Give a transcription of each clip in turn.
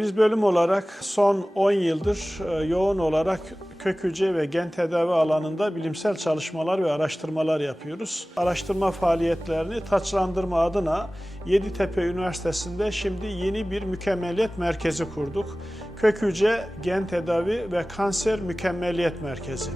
Biz bölüm olarak son 10 yıldır e, yoğun olarak kök hücre ve gen tedavi alanında bilimsel çalışmalar ve araştırmalar yapıyoruz. Araştırma faaliyetlerini taçlandırma adına Yeditepe Üniversitesi'nde şimdi yeni bir mükemmeliyet merkezi kurduk. Kök hücre, gen tedavi ve kanser mükemmeliyet merkezi.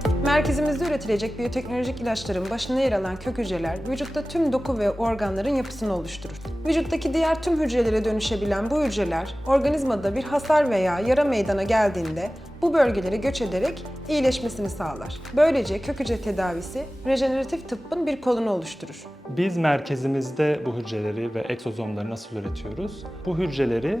Merkezimizde üretilecek biyoteknolojik ilaçların başında yer alan kök hücreler vücutta tüm doku ve organların yapısını oluşturur. Vücuttaki diğer tüm hücrelere dönüşebilen bu hücreler organizmada bir hasar veya yara meydana geldiğinde bu bölgelere göç ederek iyileşmesini sağlar. Böylece kök hücre tedavisi rejeneratif tıbbın bir kolunu oluşturur. Biz merkezimizde bu hücreleri ve egzozomları nasıl üretiyoruz? Bu hücreleri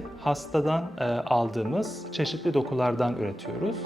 hastadan e, aldığımız çeşitli dokulardan üretiyoruz.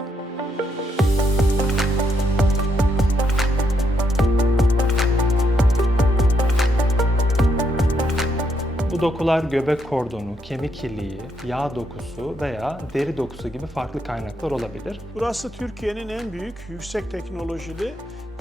Bu dokular göbek kordonu, kemik iliği, yağ dokusu veya deri dokusu gibi farklı kaynaklar olabilir. Burası Türkiye'nin en büyük yüksek teknolojili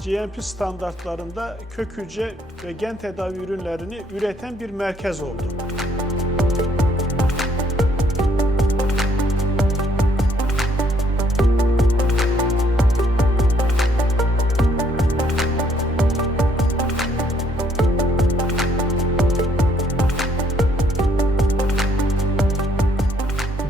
GMP standartlarında kök hücre ve gen tedavi ürünlerini üreten bir merkez oldu.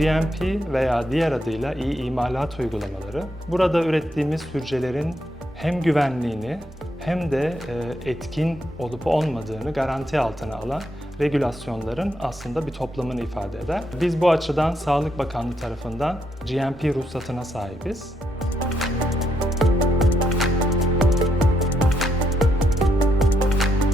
GMP veya diğer adıyla iyi imalat uygulamaları burada ürettiğimiz hücrelerin hem güvenliğini hem de e, etkin olup olmadığını garanti altına alan regülasyonların aslında bir toplamını ifade eder. Biz bu açıdan Sağlık Bakanlığı tarafından GMP ruhsatına sahibiz.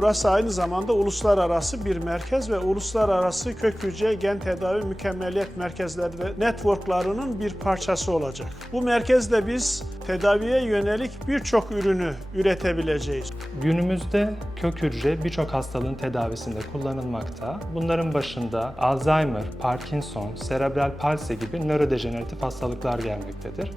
Burası aynı zamanda uluslararası bir merkez ve uluslararası kök hücre gen tedavi mükemmeliyet merkezleri ve networklarının bir parçası olacak. Bu merkezde biz tedaviye yönelik birçok ürünü üretebileceğiz. Günümüzde kök hücre birçok hastalığın tedavisinde kullanılmakta. Bunların başında Alzheimer, Parkinson, serebral palsi gibi nörodejeneratif hastalıklar gelmektedir.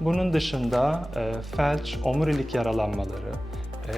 Bunun dışında e, felç, omurilik yaralanmaları,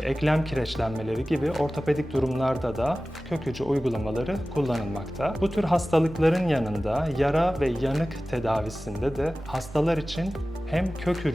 eklem kireçlenmeleri gibi ortopedik durumlarda da kök uygulamaları kullanılmakta. Bu tür hastalıkların yanında yara ve yanık tedavisinde de hastalar için hem kök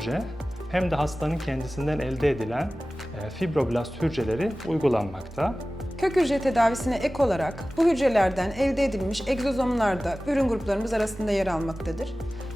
hem de hastanın kendisinden elde edilen e, fibroblast hücreleri uygulanmakta. Kök hücre tedavisine ek olarak bu hücrelerden elde edilmiş egzozomlar da ürün gruplarımız arasında yer almaktadır.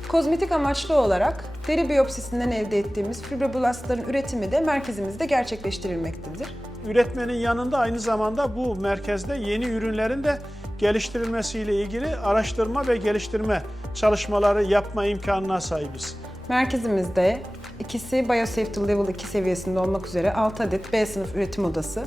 Kozmetik amaçlı olarak deri biyopsisinden elde ettiğimiz fibroblastların üretimi de merkezimizde gerçekleştirilmektedir. Üretmenin yanında aynı zamanda bu merkezde yeni ürünlerin de geliştirilmesiyle ilgili araştırma ve geliştirme çalışmaları yapma imkanına sahibiz. Merkezimizde ikisi Biosafety Level 2 seviyesinde olmak üzere 6 adet B sınıf üretim odası,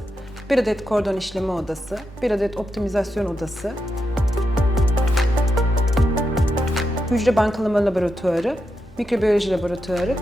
1 adet kordon işleme odası, 1 adet optimizasyon odası, hücre bankalama laboratuvarı, mikrobiyoloji laboratuvarı,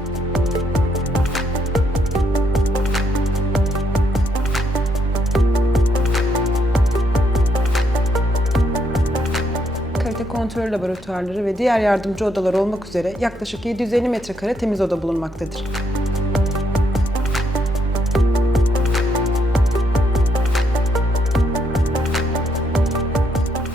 kontrol laboratuvarları ve diğer yardımcı odalar olmak üzere yaklaşık 750 metrekare temiz oda bulunmaktadır.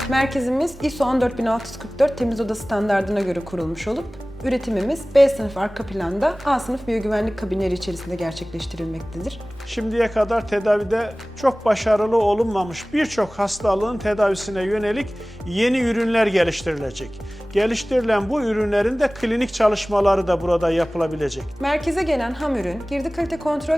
Merkezimiz ISO 14644 temiz oda standardına göre kurulmuş olup üretimimiz B sınıf arka planda A sınıf biyogüvenlik kabinleri içerisinde gerçekleştirilmektedir. Şimdiye kadar tedavide çok başarılı olunmamış birçok hastalığın tedavisine yönelik yeni ürünler geliştirilecek. Geliştirilen bu ürünlerin de klinik çalışmaları da burada yapılabilecek. Merkeze gelen ham ürün, girdi kalite kontrol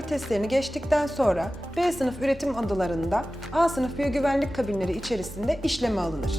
testlerini geçtikten sonra B sınıf üretim odalarında A sınıf biyogüvenlik kabinleri içerisinde işleme alınır.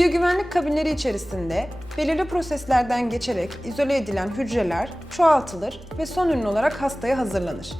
Biyogüvenlik kabinleri içerisinde belirli proseslerden geçerek izole edilen hücreler çoğaltılır ve son ürün olarak hastaya hazırlanır.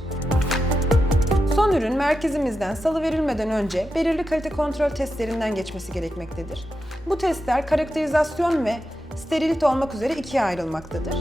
Son ürün merkezimizden salı verilmeden önce belirli kalite kontrol testlerinden geçmesi gerekmektedir. Bu testler karakterizasyon ve sterilite olmak üzere ikiye ayrılmaktadır.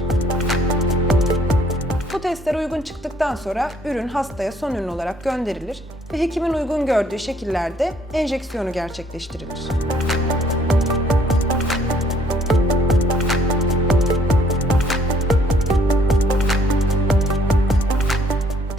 Bu testler uygun çıktıktan sonra ürün hastaya son ürün olarak gönderilir ve hekimin uygun gördüğü şekillerde enjeksiyonu gerçekleştirilir.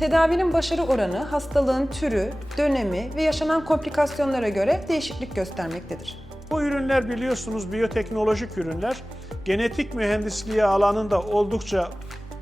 Tedavinin başarı oranı hastalığın türü, dönemi ve yaşanan komplikasyonlara göre değişiklik göstermektedir. Bu ürünler biliyorsunuz biyoteknolojik ürünler. Genetik mühendisliği alanında oldukça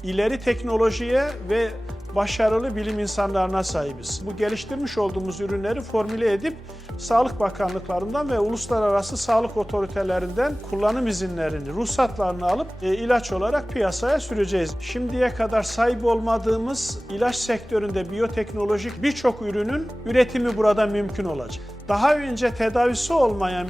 ileri teknolojiye ve başarılı bilim insanlarına sahibiz. Bu geliştirmiş olduğumuz ürünleri formüle edip Sağlık Bakanlıklarından ve uluslararası sağlık otoritelerinden kullanım izinlerini, ruhsatlarını alıp e, ilaç olarak piyasaya süreceğiz. Şimdiye kadar sahip olmadığımız ilaç sektöründe biyoteknolojik birçok ürünün üretimi burada mümkün olacak. Daha önce tedavisi olmayan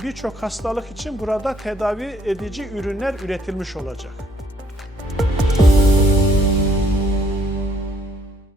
birçok hastalık için burada tedavi edici ürünler üretilmiş olacak.